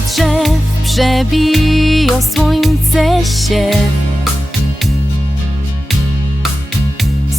drzew przebijo słońce się.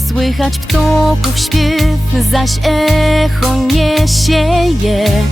Słychać ptoków śpiew, zaś echo niesie je.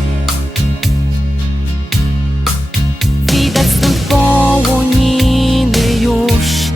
Widać stąd połoniny już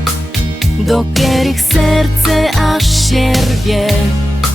Do których serce aż się rwie Kaj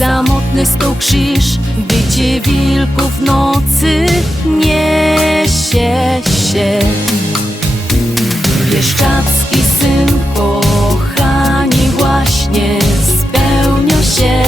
samotny stał krzyż, bycie wilków nocy niesie się. Bieszczacki syn kochani właśnie spełnia się.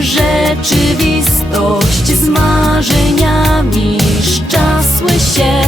Rzeczywistość z marzeniami szczasły się.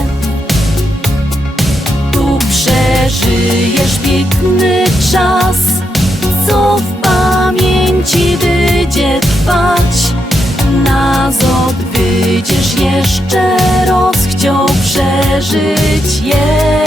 Wyjdziesz jeszcze raz, chciał przeżyć je.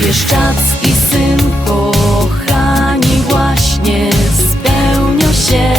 Bieszczacki syn kochani właśnie spełnia się.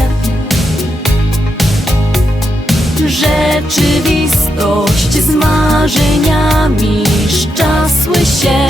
Rzeczywistość z marzeniami szczasły się.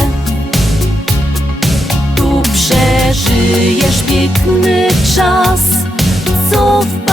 Tu przeżyjesz piękny czas, co w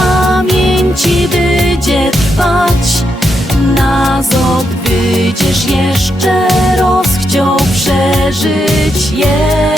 wyjdziesz jeszcze raz, chciał przeżyć je.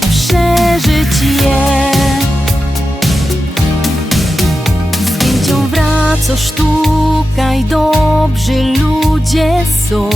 Przeżyć je. Z chęcią wracasz tutaj, dobrzy ludzie są.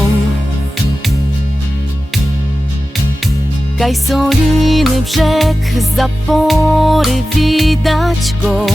Kaj soliny brzeg, zapory widać go.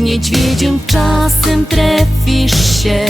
Z niedźwiedziem czasem trefisz się.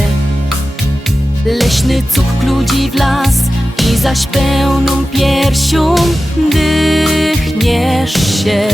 Leśny cuch ludzi w las i zaś pełną piersią dychniesz się.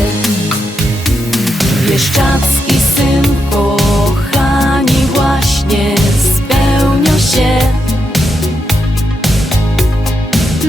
Bieszczacki syn kochani właśnie spełnia się.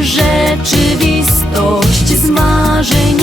Rzeczywistość z marzeniami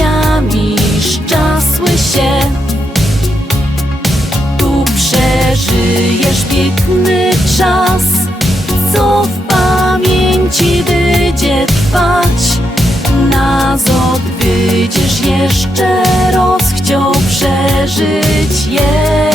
wyjdziesz jeszcze raz, chciał przeżyć je.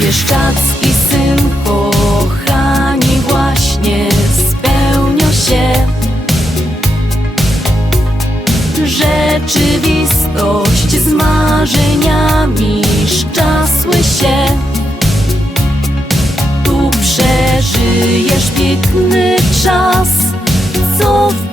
Bieszczacki syn kochani właśnie spełnia się. Rzeczywistość z marzeniami szczasły się. Tu przeżyjesz piękny czas, co w